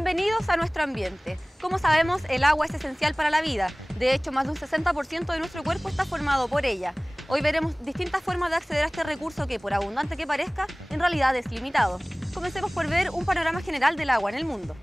Bienvenidos a nuestro ambiente. Como sabemos, el agua es esencial para la vida. De hecho, más de un 60% de nuestro cuerpo está formado por ella. Hoy veremos distintas formas de acceder a este recurso que, por abundante que parezca, en realidad es limitado. Comencemos por ver un panorama general del agua en el mundo.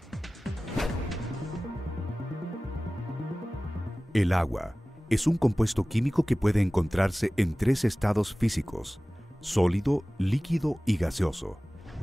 El agua es un compuesto químico que puede encontrarse en tres estados físicos, sólido, líquido y gaseoso.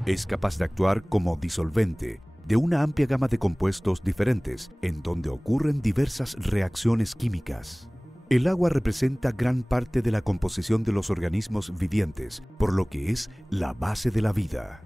Es capaz de actuar como disolvente de una amplia gama de compuestos diferentes, en donde ocurren diversas reacciones químicas. El agua representa gran parte de la composición de los organismos vivientes, por lo que es la base de la vida.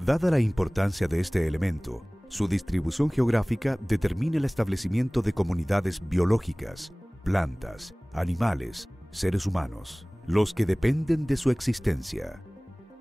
Dada la importancia de este elemento, su distribución geográfica determina el establecimiento de comunidades biológicas, plantas, animales, seres humanos, los que dependen de su existencia.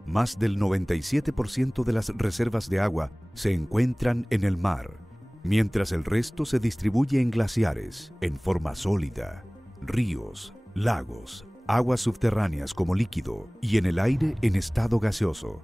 Más del 97% de las reservas de agua se encuentran en el mar, mientras el resto se distribuye en glaciares, en forma sólida, ríos, lagos, aguas subterráneas como líquido y en el aire en estado gaseoso.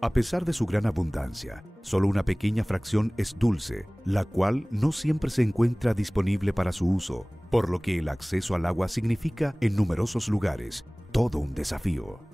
A pesar de su gran abundancia, solo una pequeña fracción es dulce, la cual no siempre se encuentra disponible para su uso, por lo que el acceso al agua significa en numerosos lugares todo un desafío.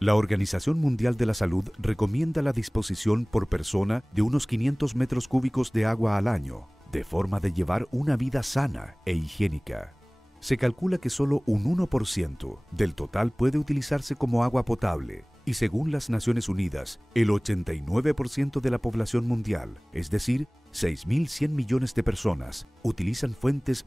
La Organización Mundial de la Salud recomienda la disposición por persona de unos 500 metros cúbicos de agua al año, de forma de llevar una vida sana e higiénica. Se calcula que solo un 1% del total puede utilizarse como agua potable, y según las Naciones Unidas, el 89% de la población mundial, es decir, 6.100 millones de personas, utilizan fuentes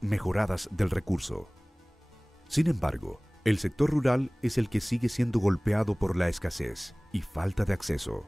mejoradas del recurso. Sin embargo, el sector rural es el que sigue siendo golpeado por la escasez y falta de acceso.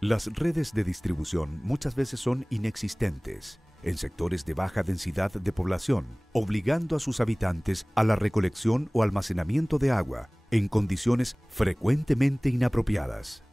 Las redes de distribución muchas veces son inexistentes en sectores de baja densidad de población, obligando a sus habitantes a la recolección o almacenamiento de agua en condiciones frecuentemente inapropiadas.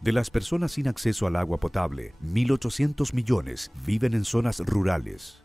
De las personas sin acceso al agua potable, 1.800 millones viven en zonas rurales.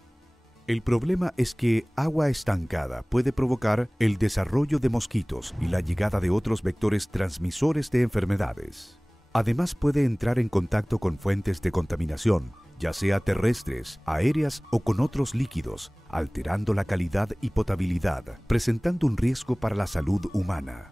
El problema es que agua estancada puede provocar el desarrollo de mosquitos y la llegada de otros vectores transmisores de enfermedades. Además puede entrar en contacto con fuentes de contaminación, ya sea terrestres, aéreas o con otros líquidos, alterando la calidad y potabilidad, presentando un riesgo para la salud humana.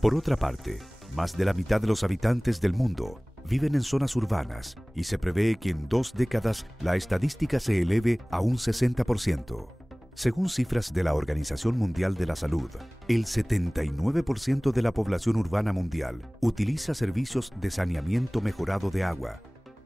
Por otra parte, más de la mitad de los habitantes del mundo viven en zonas urbanas y se prevé que en dos décadas la estadística se eleve a un 60%. Según cifras de la Organización Mundial de la Salud, el 79% de la población urbana mundial utiliza servicios de saneamiento mejorado de agua.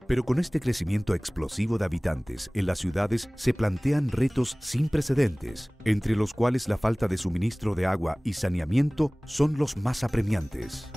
Pero con este crecimiento explosivo de habitantes en las ciudades se plantean retos sin precedentes, entre los cuales la falta de suministro de agua y saneamiento son los más apremiantes.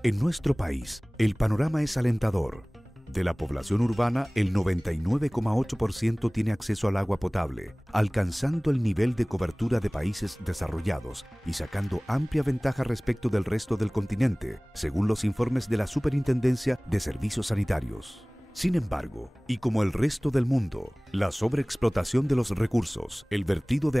En nuestro país, el panorama es alentador. De la población urbana, el 99,8% tiene acceso al agua potable, alcanzando el nivel de cobertura de países desarrollados y sacando amplia ventaja respecto del resto del continente, según los informes de la Superintendencia de Servicios Sanitarios. Sin embargo, y como el resto del mundo, la sobreexplotación de los recursos, el vertido de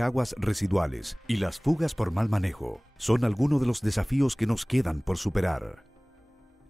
aguas residuales y las fugas por mal manejo son algunos de los desafíos que nos quedan por superar.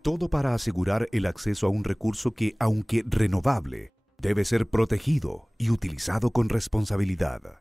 Todo para asegurar el acceso a un recurso que, aunque renovable, debe ser protegido y utilizado con responsabilidad.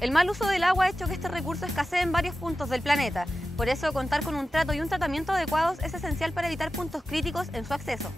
El mal uso del agua ha hecho que este recurso escasee en varios puntos del planeta. Por eso, contar con un trato y un tratamiento adecuados es esencial para evitar puntos críticos en su acceso.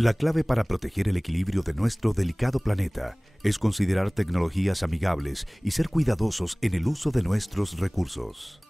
La clave para proteger el equilibrio de nuestro delicado planeta es considerar tecnologías amigables y ser cuidadosos en el uso de nuestros recursos.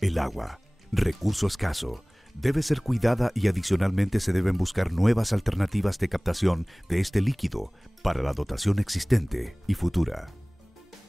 El agua, recurso escaso, debe ser cuidada y adicionalmente se deben buscar nuevas alternativas de captación de este líquido para la dotación existente y futura.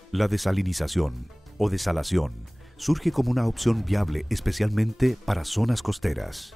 La desalinización o desalación surge como una opción viable especialmente para zonas costeras.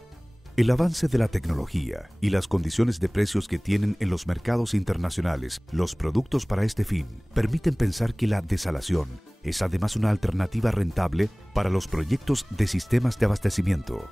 El avance de la tecnología y las condiciones de precios que tienen en los mercados internacionales los productos para este fin permiten pensar que la desalación es además una alternativa rentable para los proyectos de sistemas de abastecimiento.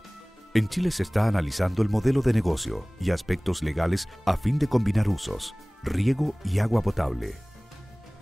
En Chile se está analizando el modelo de negocio y aspectos legales a fin de combinar usos, riego y agua potable.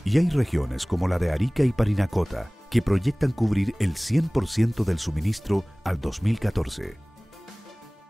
Y hay regiones como la de Arica y Parinacota que proyectan cubrir el 100% del suministro al 2014.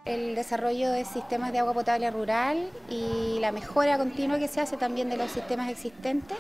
El desarrollo de sistemas de agua potable rural y la mejora continua que se hace también de los sistemas existentes,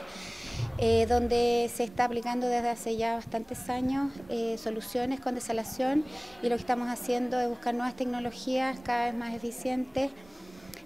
eh, donde se está aplicando desde hace ya bastantes años eh, soluciones con desalación y lo que estamos haciendo es buscar nuevas tecnologías cada vez más eficientes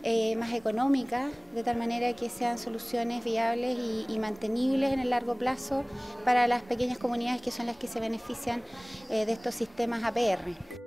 eh, más económicas, de tal manera que sean soluciones viables y, mantenibles en el largo plazo para las pequeñas comunidades que son las que se benefician de estos sistemas APR.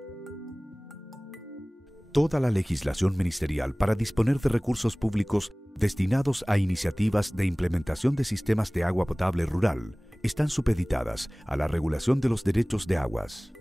Toda la legislación ministerial para disponer de recursos públicos destinados a iniciativas de implementación de sistemas de agua potable rural están supeditadas a la regulación de los derechos de aguas.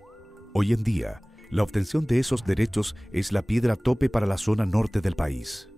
Hoy en día, la obtención de esos derechos es la piedra tope para la zona norte del país.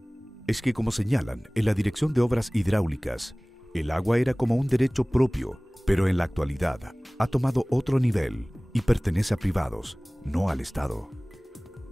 Es que, como señalan en la Dirección de Obras Hidráulicas, el agua era como un derecho propio, pero en la actualidad ha tomado otro nivel y pertenece a privados, no al Estado.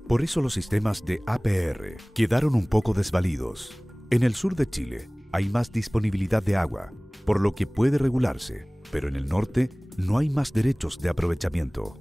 Por eso los sistemas de APR quedaron un poco desvalidos. En el sur de Chile hay más disponibilidad de agua, por lo que puede regularse, pero en el norte no hay más derechos de aprovechamiento.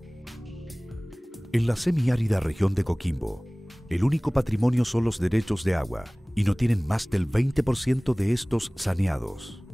En la semiárida región de Coquimbo, el único patrimonio son los derechos de agua y no tienen más del 20% de estos saneados.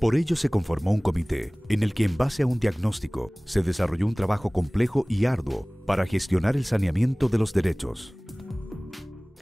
Por ello se conformó un comité en el que en base a un diagnóstico se desarrolló un trabajo complejo y arduo para gestionar el saneamiento de los derechos.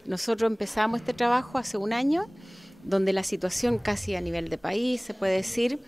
Nosotros empezamos este trabajo hace un año, donde la situación casi a nivel de país, se puede decir,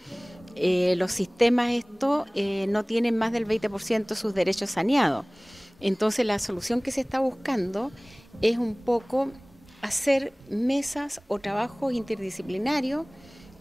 eh, los sistemas estos eh, no tienen más del 20% de sus derechos saneados. Entonces la solución que se está buscando es un poco hacer mesas o trabajos interdisciplinarios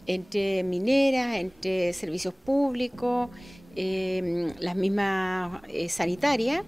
entre mineras, entre servicios públicos, em, las mismas eh, sanitarias,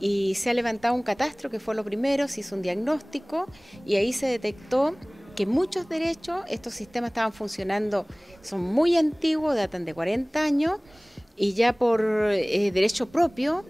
y se ha levantado un catastro que fue lo primero, se hizo un diagnóstico y ahí se detectó que muchos derechos, estos sistemas estaban funcionando, son muy antiguos, datan de 40 años, y ya por eh, derecho propio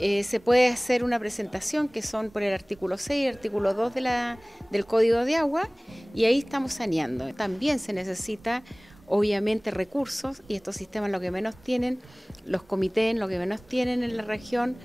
eh, se puede hacer una presentación que son por el artículo 6 y artículo 2 de la, del Código de Agua y ahí estamos saneando. También se necesita obviamente recursos y estos sistemas lo que menos tienen, los comités lo que menos tienen en la región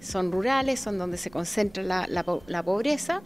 son rurales, son donde se concentra la, la, pobreza,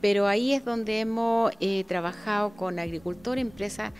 pero ahí es donde hemos eh, trabajado con agricultores, empresas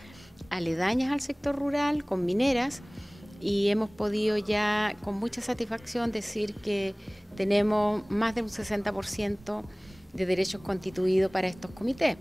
aledañas al sector rural, con mineras, y hemos podido ya con mucha satisfacción decir que tenemos más de un 60% de derechos constituidos para estos comités.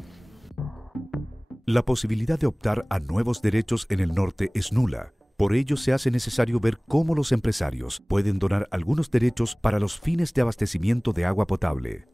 La posibilidad de optar a nuevos derechos en el norte es nula. Por ello se hace necesario ver cómo los empresarios pueden donar algunos derechos para los fines de abastecimiento de agua potable.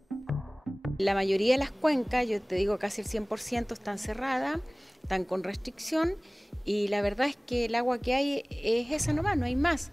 La mayoría de las cuencas, yo te digo casi el 100%, están cerradas, están con restricción y la verdad es que el agua que hay es esa nomás, no hay más.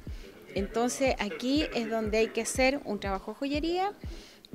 Entonces aquí es donde hay que hacer un trabajo de joyería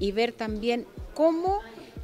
y ver también cómo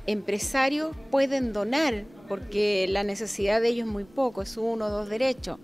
empresarios pueden donar, porque la necesidad de ellos es muy poco, es uno o dos derechos.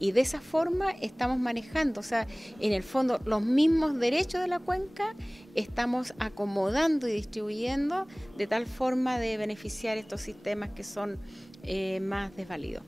Y de esa forma estamos manejando, o sea, en el fondo los mismos derechos de la cuenca estamos acomodando y distribuyendo de tal forma de beneficiar estos sistemas que son eh, más desvalidos.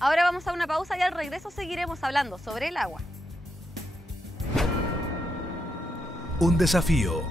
Ahora vamos a una pausa y al regreso seguiremos hablando sobre el agua. Un desafío.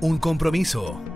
Un compromiso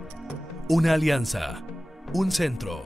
una alianza, un centro.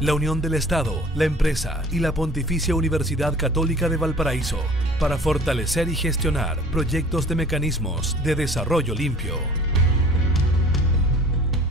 La unión del Estado, la empresa y la Pontificia Universidad Católica de Valparaíso para fortalecer y gestionar proyectos de mecanismos de desarrollo limpio.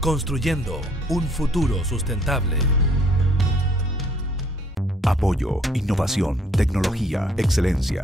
Construyendo un futuro sustentable. Apoyo, innovación, tecnología, excelencia.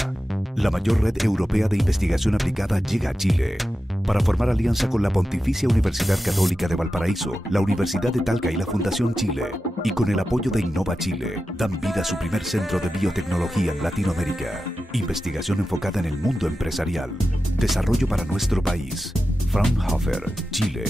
La mayor red europea de investigación aplicada llega a Chile para formar alianza con la Pontificia Universidad Católica de Valparaíso, la Universidad de Talca y la Fundación Chile, y con el apoyo de Innova Chile, dan vida a su primer centro de biotecnología en Latinoamérica. Investigación enfocada en el mundo empresarial. Desarrollo para nuestro país. Fraunhofer, Chile.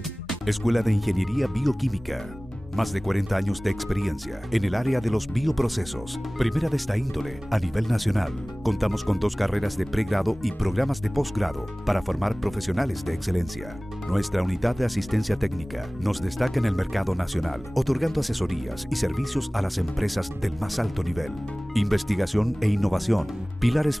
Escuela de Ingeniería Bioquímica. Más de 40 años de experiencia en el área de los bioprocesos, primera de esta índole a nivel nacional. Contamos con dos carreras de pregrado y programas de posgrado para formar profesionales de excelencia. Nuestra unidad de asistencia técnica nos destaca en el mercado nacional, otorgando asesorías y servicios a las empresas del más alto nivel. Investigación e innovación, pilares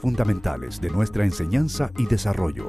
fundamentales de nuestra enseñanza y desarrollo.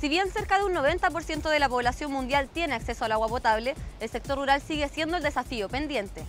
Si bien cerca de un 90% de la población mundial tiene acceso al agua potable, el sector rural sigue siendo el desafío pendiente.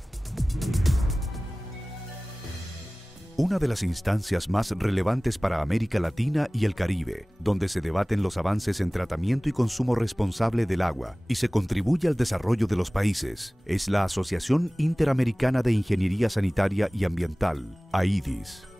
Una de las instancias más relevantes para América Latina y el Caribe, donde se debaten los avances en tratamiento y consumo responsable del agua y se contribuye al desarrollo de los países, es la Asociación Interamericana de Ingeniería Sanitaria y Ambiental, AIDIS.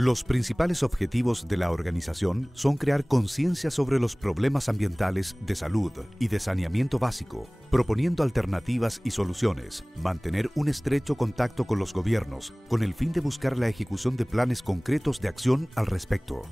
Los principales objetivos de la organización son crear conciencia sobre los problemas ambientales de salud y de saneamiento básico, proponiendo alternativas y soluciones, mantener un estrecho contacto con los gobiernos con el fin de buscar la ejecución de planes concretos de acción al respecto.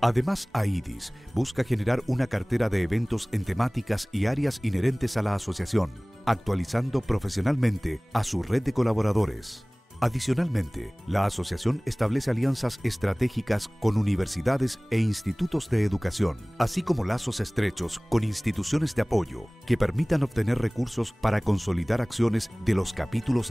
Además, AIDIS busca generar una cartera de eventos en temáticas y áreas inherentes a la asociación, actualizando profesionalmente a su red de colaboradores. Adicionalmente, la asociación establece alianzas estratégicas con universidades e institutos de educación, así como lazos estrechos con instituciones de apoyo que permitan obtener recursos para consolidar acciones de los capítulos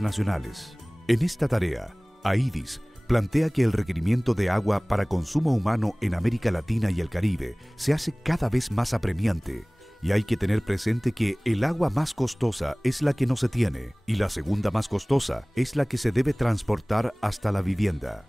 nacionales. En esta tarea, AIDIS plantea que el requerimiento de agua para consumo humano en América Latina y el Caribe se hace cada vez más apremiante y hay que tener presente que el agua más costosa es la que no se tiene y la segunda más costosa es la que se debe transportar hasta la vivienda.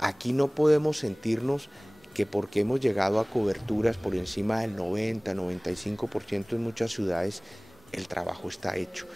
Aquí no podemos sentirnos que porque hemos llegado a coberturas por encima del 90, 95% en muchas ciudades, el trabajo está hecho,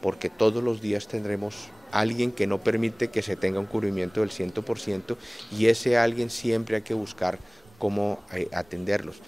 porque todos los días tendremos alguien que no permite que se tenga un cubrimiento del 100% y ese alguien siempre hay que buscar cómo eh, atenderlos.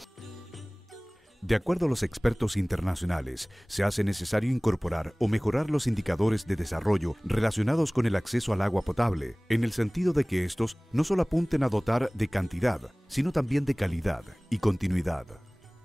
De acuerdo a los expertos internacionales, se hace necesario incorporar o mejorar los indicadores de desarrollo relacionados con el acceso al agua potable, en el sentido de que estos no solo apunten a dotar de cantidad, sino también de calidad y continuidad.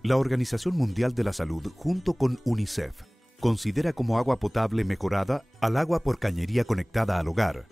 La Organización Mundial de la Salud, junto con UNICEF, considera como agua potable mejorada al agua por cañería conectada al hogar,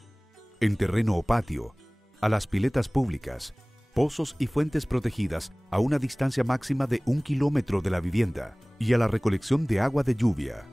en terreno o patio, a las piletas públicas, pozos y fuentes protegidas a una distancia máxima de un kilómetro de la vivienda y a la recolección de agua de lluvia.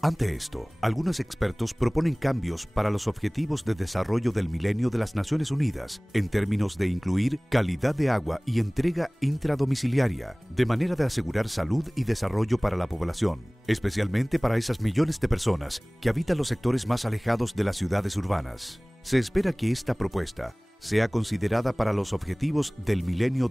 Ante esto, algunos expertos proponen cambios para los objetivos de desarrollo del milenio de las Naciones Unidas en términos de incluir calidad de agua y entrega intradomiciliaria, de manera de asegurar salud y desarrollo para la población, especialmente para esas millones de personas que habitan los sectores más alejados de las ciudades urbanas. Se espera que esta propuesta sea considerada para los objetivos del milenio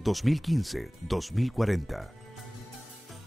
2015-2040.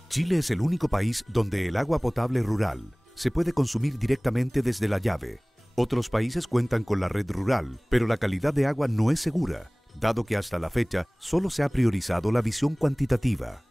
Chile es el único país donde el agua potable rural se puede consumir directamente desde la llave. Otros países cuentan con la red rural, pero la calidad de agua no es segura, dado que hasta la fecha solo se ha priorizado la visión cuantitativa.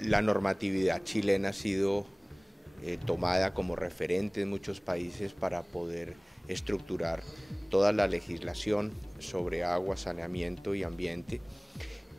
La normatividad chilena ha sido eh, tomada como referente en muchos países para poder estructurar toda la legislación sobre agua, saneamiento y ambiente.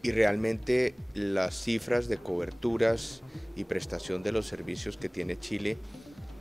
Y realmente las cifras de coberturas y prestación de los servicios que tiene Chile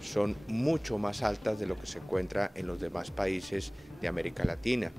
son mucho más altas de lo que se encuentra en los demás países de América Latina.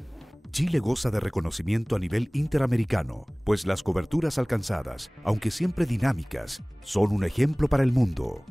Chile goza de reconocimiento a nivel interamericano, pues las coberturas alcanzadas, aunque siempre dinámicas, son un ejemplo para el mundo.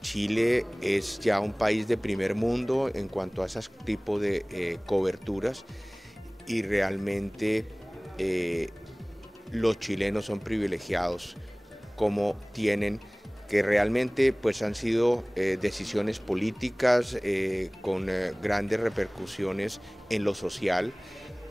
Chile es ya un país de primer mundo en cuanto a ese tipo de eh, coberturas y realmente eh, los chilenos son privilegiados como tienen que realmente pues han sido eh, decisiones políticas con grandes repercusiones en lo social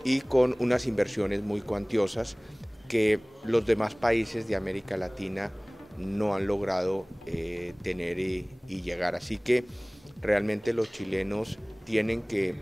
y con unas inversiones muy cuantiosas que los demás países de América Latina no han logrado eh, tener y, llegar. Así que realmente los chilenos tienen que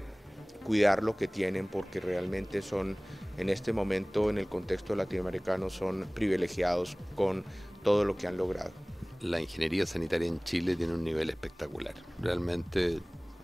cuidar lo que tienen porque realmente son, en este momento, en el contexto latinoamericano, son privilegiados con todo lo que han logrado. La ingeniería sanitaria en Chile tiene un nivel espectacular. Realmente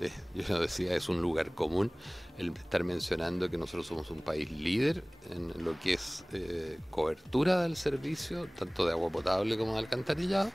yo decía, es un lugar común el estar mencionando que nosotros somos un país líder en lo que es eh, cobertura del servicio, tanto de agua potable como de alcantarillado,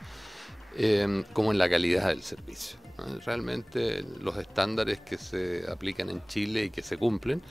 eh, como en la calidad del servicio. Realmente los estándares que se aplican en Chile y que se cumplen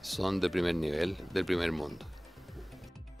son de primer nivel, del primer mundo.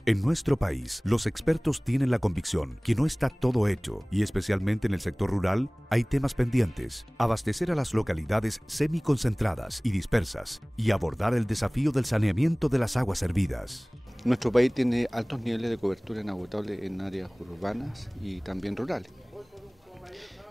En nuestro país, los expertos tienen la convicción que no está todo hecho y especialmente en el sector rural hay temas pendientes. Abastecer a las localidades semiconcentradas y dispersas y abordar el desafío del saneamiento de las aguas servidas. Nuestro país tiene altos niveles de cobertura en agotable en áreas urbanas y también rurales.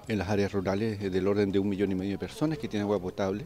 En las áreas rurales es del orden de un millón y medio de personas que tienen agua potable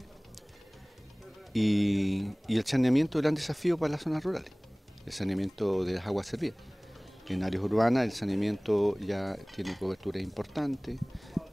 y, y el saneamiento es un gran desafío para las zonas rurales el saneamiento de las aguas servidas. En áreas urbanas el saneamiento ya tiene cobertura importante,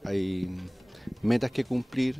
hay metas que cumplir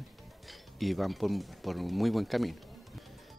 y van por, un muy buen camino.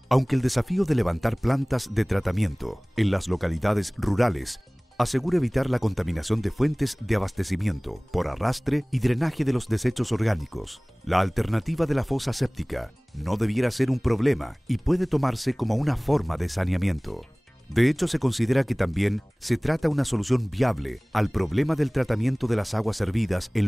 Aunque el desafío de levantar plantas de tratamiento en las localidades rurales asegura evitar la contaminación de fuentes de abastecimiento por arrastre y drenaje de los desechos orgánicos. La alternativa de la fosa séptica no debiera ser un problema y puede tomarse como una forma de saneamiento. De hecho, se considera que también se trata una solución viable al problema del tratamiento de las aguas servidas en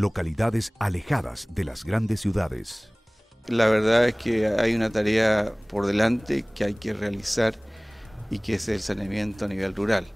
localidades alejadas de las grandes ciudades. La verdad es que hay una tarea por delante que hay que realizar y que es el saneamiento a nivel rural.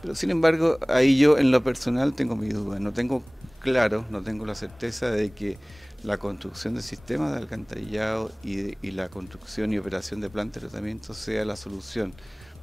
Pero sin embargo, ahí yo en lo personal tengo mi duda, no tengo claro, no tengo la certeza de que la construcción de sistemas de alcantarillado y, y la construcción y operación de plantas de tratamiento sea la solución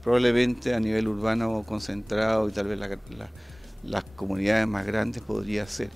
probablemente a nivel urbano concentrado y tal vez las comunidades más grandes podría ser.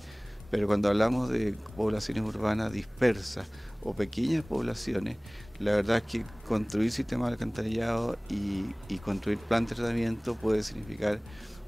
Pero cuando hablamos de poblaciones urbanas dispersas o pequeñas poblaciones, la verdad es que construir sistemas de alcantarillado y, y construir plantas de tratamiento puede significar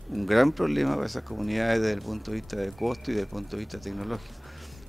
un gran problema para esas comunidades desde el punto de vista de costo y desde el punto de vista tecnológico.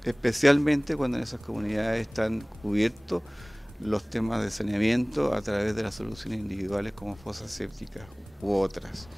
Especialmente cuando en esas comunidades están cubiertos los temas de saneamiento a través de las soluciones individuales como fosas sépticas u otras.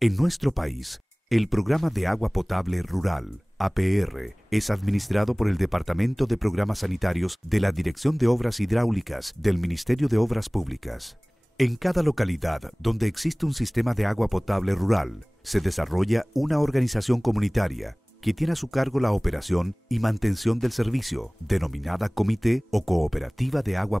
En nuestro país, el Programa de Agua Potable Rural, APR, es administrado por el Departamento de Programas Sanitarios de la Dirección de Obras Hidráulicas del Ministerio de Obras Públicas. En cada localidad donde existe un sistema de agua potable rural, se desarrolla una organización comunitaria que tiene a su cargo la operación y mantención del servicio, denominada Comité o Cooperativa de Agua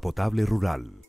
Potable Rural.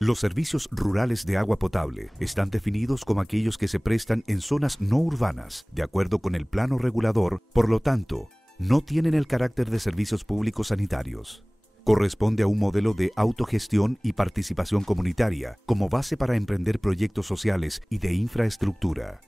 Los servicios rurales de agua potable están definidos como aquellos que se prestan en zonas no urbanas, de acuerdo con el plano regulador, por lo tanto, no tienen el carácter de servicios públicos sanitarios. Corresponde a un modelo de autogestión y participación comunitaria como base para emprender proyectos sociales y de infraestructura.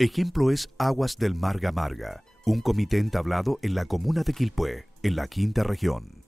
Ejemplo es Aguas del Marga Marga, un comité entablado en la comuna de Quilpué, en la quinta región.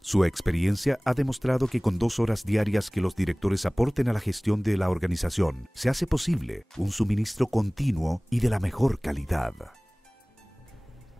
Su experiencia ha demostrado que con dos horas diarias que los directores aporten a la gestión de la organización, se hace posible un suministro continuo y de la mejor calidad.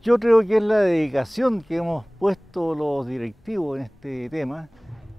Yo creo que es la dedicación que hemos puesto los directivos en este tema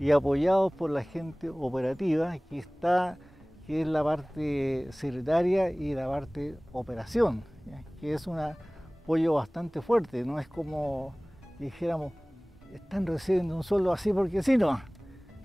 y apoyados por la gente operativa que está que es la parte secretaria y la parte operación, que es un apoyo bastante fuerte, no es como dijéramos, están recibiendo un sueldo así porque si no,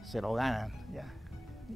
se lo ganan,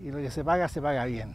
y lo que se paga, se paga bien.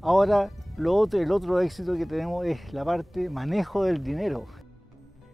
Ahora, lo otro, el otro éxito que tenemos es la parte manejo del dinero.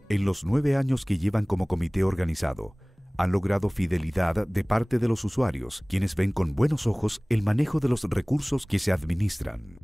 En los nueve años que llevan como comité organizado, han logrado fidelidad de parte de los usuarios, quienes ven con buenos ojos el manejo de los recursos que se administran.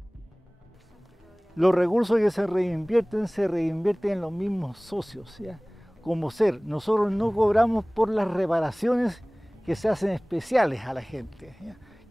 Los recursos que se reinvierten se reinvierten en los mismos socios, ¿ya? como ser. Nosotros no cobramos por las reparaciones que se hacen especiales a la gente.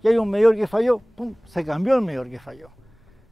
Que hay un medidor que falló, se cambió el medidor que falló.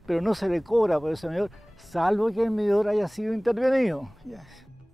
Pero no se le cobra por ese medidor, salvo que el medidor haya sido intervenido.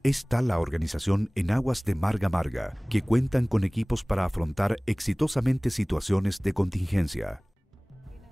Es tal la organización en aguas de Marga Marga que cuentan con equipos para afrontar exitosamente situaciones de contingencia.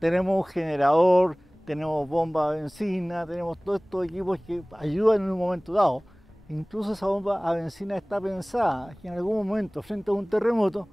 Tenemos generador, tenemos bomba de benzina, tenemos todos estos equipos que ayudan en un momento dado. Incluso esa bomba a benzina está pensada que en algún momento, frente a un terremoto,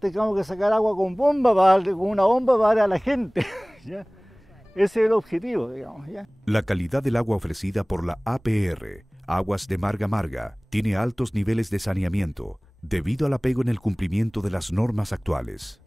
tengamos que sacar agua con bomba para darle, con una bomba para darle a la gente. Ese es el objetivo, digamos. La calidad del agua ofrecida por la APR Aguas de Marga Marga tiene altos niveles de saneamiento debido al apego en el cumplimiento de las normas actuales.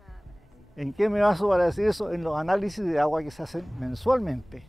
¿En qué me baso para decir eso? En los análisis de agua que se hacen mensualmente,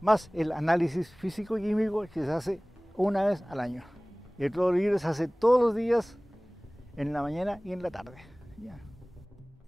más el análisis físico-químico que se hace una vez al año. Y el cloro libre se hace todos los días, en la mañana y en la tarde.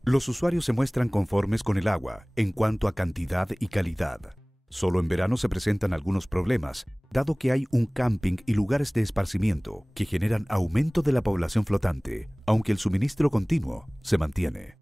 Los usuarios se muestran conformes con el agua en cuanto a cantidad y calidad. Solo en verano se presentan algunos problemas, dado que hay un camping y lugares de esparcimiento que generan aumento de la población flotante, aunque el suministro continuo se mantiene.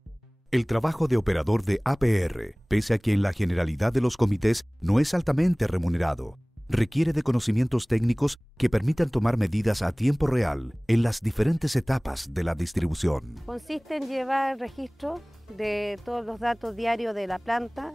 El trabajo de operador de APR, pese a que en la generalidad de los comités no es altamente remunerado, requiere de conocimientos técnicos que permitan tomar medidas a tiempo real en las diferentes etapas de la distribución. Consiste en llevar registro de todos los datos diarios de la planta,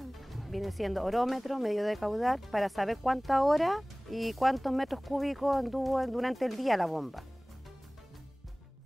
viene siendo orómetro, medio de caudal, para saber cuánta hora y cuántos metros cúbicos anduvo durante el día la bomba.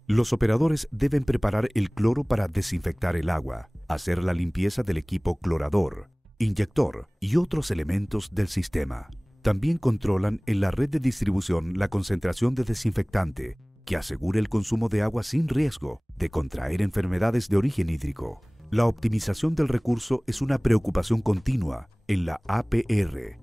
Los operadores deben preparar el cloro para desinfectar el agua, hacer la limpieza del equipo clorador, inyector y otros elementos del sistema. También controlan en la red de distribución la concentración de desinfectante, que asegure el consumo de agua sin riesgo de contraer enfermedades de origen hídrico. La optimización del recurso es una preocupación continua en la APR,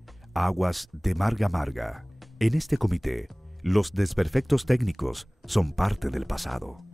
Aguas de Marga Marga. En este comité, los desperfectos técnicos son parte del pasado.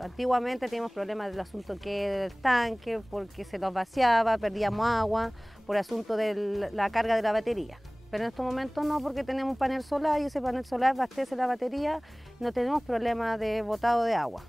Antiguamente teníamos problemas del asunto que del tanque, porque se nos vaciaba, perdíamos agua, por asunto de la carga de la batería. Pero en estos momentos no, porque tenemos un panel solar y ese panel solar abastece la batería, no tenemos problemas de botado de agua.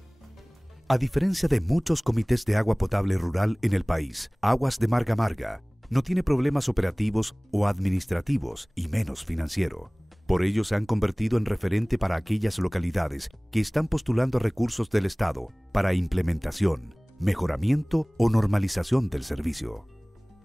A diferencia de muchos comités de agua potable rural en el país, Aguas de Marga Marga no tiene problemas operativos o administrativos y menos financiero. Por ello se han convertido en referente para aquellas localidades que están postulando recursos del Estado para implementación, mejoramiento o normalización del servicio.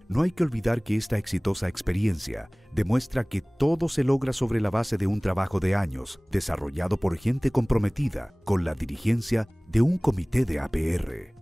No hay que olvidar que esta exitosa experiencia demuestra que todo se logra sobre la base de un trabajo de años desarrollado por gente comprometida con la dirigencia de un comité de APR.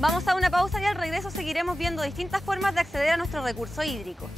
Vamos a una pausa y al regreso seguiremos viendo distintas formas de acceder a nuestro recurso hídrico.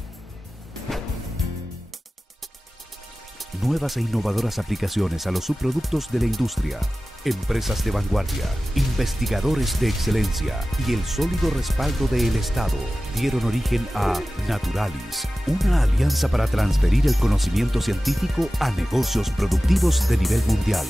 Nuevas e innovadoras aplicaciones a los subproductos de la industria empresas de vanguardia, investigadores de excelencia y el sólido respaldo del Estado dieron origen a Naturalis, una alianza para transferir el conocimiento científico a negocios productivos de nivel mundial,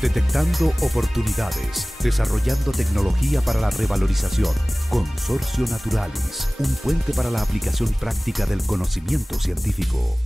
detectando oportunidades, desarrollando tecnología para la revalorización. Consorcio Naturalis, un puente para la aplicación práctica del conocimiento científico.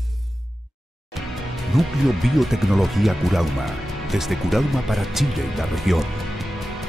Núcleo Biotecnología Curauma desde Curauma para Chile y la región.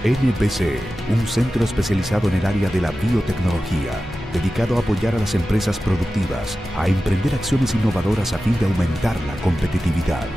NPC, un centro especializado en el área de la biotecnología, dedicado a apoyar a las empresas productivas a emprender acciones innovadoras a fin de aumentar la competitividad.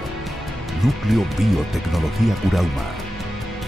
Núcleo Biotecnología Curauma.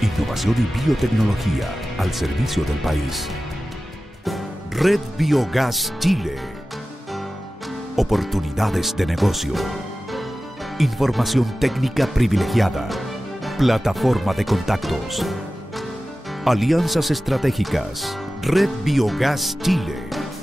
Innovación y biotecnología al servicio del país. Red Biogas Chile. Oportunidades de negocio. Información técnica privilegiada. Plataforma de contactos. Alianzas estratégicas. Red Biogás Chile.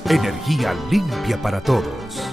Energía limpia para todos.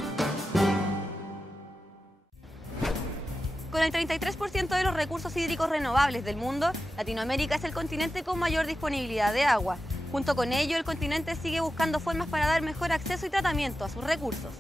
Con el 33% de los recursos hídricos renovables del mundo, Latinoamérica es el continente con mayor disponibilidad de agua. Junto con ello, el continente sigue buscando formas para dar mejor acceso y tratamiento a sus recursos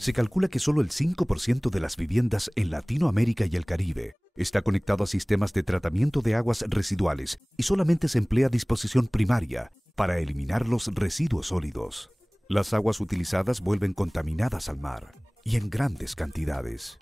se calcula que solo el 5% de las viviendas en Latinoamérica y el Caribe está conectado a sistemas de tratamiento de aguas residuales y solamente se emplea disposición primaria para eliminar los residuos sólidos. Las aguas utilizadas vuelven contaminadas al mar y en grandes cantidades.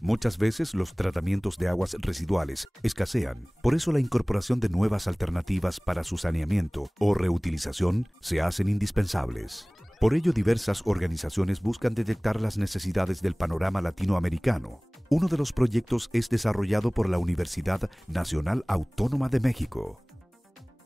Muchas veces los tratamientos de aguas residuales escasean, por eso la incorporación de nuevas alternativas para su saneamiento o reutilización se hacen indispensables. Por ello, diversas organizaciones buscan detectar las necesidades del panorama latinoamericano. Uno de los proyectos es desarrollado por la Universidad Nacional Autónoma de México.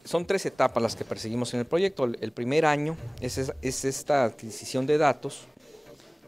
Son tres etapas las que perseguimos en el proyecto. El primer año es, esta adquisición de datos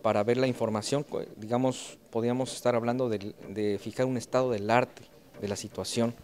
para ver la información. Digamos, podríamos estar hablando de, de fijar un estado del arte de la situación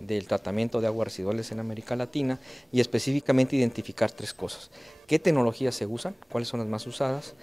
del tratamiento de aguas residuales en América Latina y específicamente identificar tres cosas. ¿Qué tecnologías se usan? ¿Cuáles son las más usadas?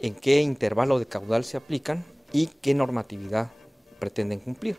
en qué intervalo de caudal se aplican y qué normatividad pretenden cumplir.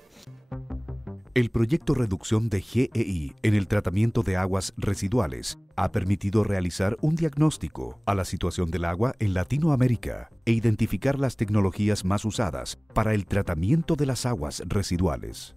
El proyecto Reducción de GEI en el tratamiento de aguas residuales ha permitido realizar un diagnóstico a la situación del agua en Latinoamérica e identificar las tecnologías más usadas para el tratamiento de las aguas residuales.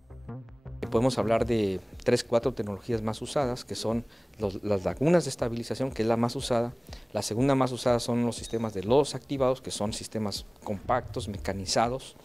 Podemos hablar de tres, cuatro tecnologías más usadas, que son las lagunas de estabilización, que es la más usada. La segunda más usada son los sistemas de lodos activados, que son sistemas compactos, mecanizados.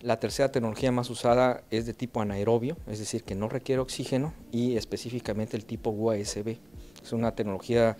La tercera tecnología más usada es de tipo anaerobio, es decir, que no requiere oxígeno y específicamente el tipo USB. Es una tecnología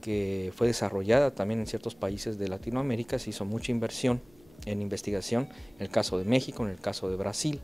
que fue desarrollada también en ciertos países de Latinoamérica, se hizo mucha inversión en investigación, en el caso de México, en el caso de Brasil,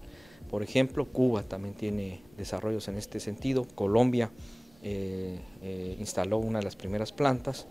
por ejemplo, Cuba también tiene desarrollos en este sentido, Colombia eh, eh, instaló una de las primeras plantas,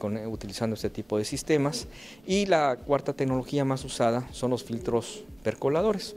eh, utilizando este tipo de sistemas. Y la cuarta tecnología más usada son los filtros percoladores.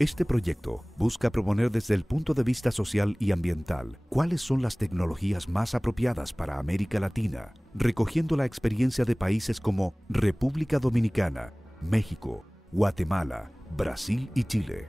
Este proyecto busca proponer desde el punto de vista social y ambiental cuáles son las tecnologías más apropiadas para América Latina, recogiendo la experiencia de países como República Dominicana, México, Guatemala, Brasil y Chile.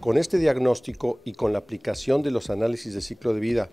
Con este diagnóstico y con la aplicación de los análisis de ciclo de vida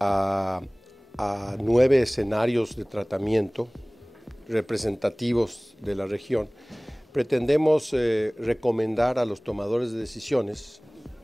a nueve escenarios de tratamiento representativos de la región, pretendemos eh, recomendar a los tomadores de decisiones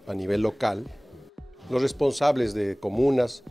a nivel local, los responsables de comunas,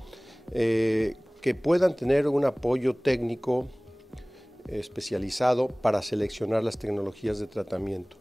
eh, que puedan tener un apoyo técnico especializado para seleccionar las tecnologías de tratamiento.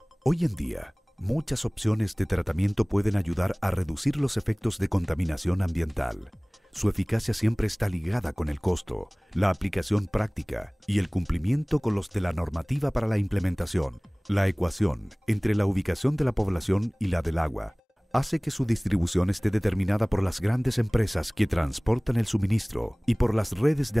Hoy en día, muchas opciones de tratamiento pueden ayudar a reducir los efectos de contaminación ambiental. Su eficacia siempre está ligada con el costo, la aplicación práctica y el cumplimiento con los de la normativa para la implementación. La ecuación entre la ubicación de la población y la del agua hace que su distribución esté determinada por las grandes empresas que transportan el suministro y por las redes de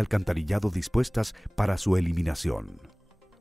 alcantarillado dispuestas para su eliminación.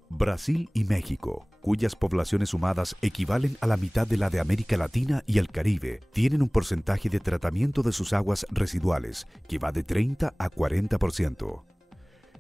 Brasil y México, cuyas poblaciones sumadas equivalen a la mitad de la de América Latina y el Caribe, tienen un porcentaje de tratamiento de sus aguas residuales que va de 30 a 40%.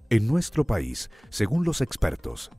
En nuestro país, según los expertos,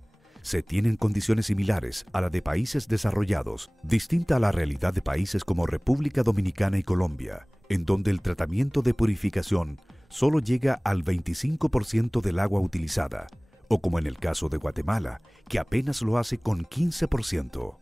se tienen condiciones similares a la de países desarrollados, distinta a la realidad de países como República Dominicana y Colombia, en donde el tratamiento de purificación solo llega al 25% del agua utilizada, o como en el caso de Guatemala, que apenas lo hace con 15%.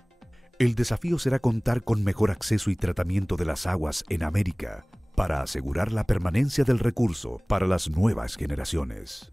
El desafío será contar con mejor acceso y tratamiento de las aguas en América para asegurar la permanencia del recurso para las nuevas generaciones.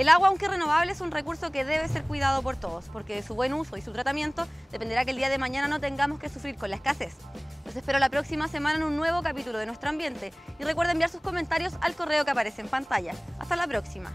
El agua, aunque renovable, es un recurso que debe ser cuidado por todos, porque de su buen uso y su tratamiento dependerá que el día de mañana no tengamos que sufrir con la escasez. Los espero la próxima semana en un nuevo capítulo de Nuestro Ambiente y recuerden enviar sus comentarios al correo que aparece en pantalla. Hasta la próxima.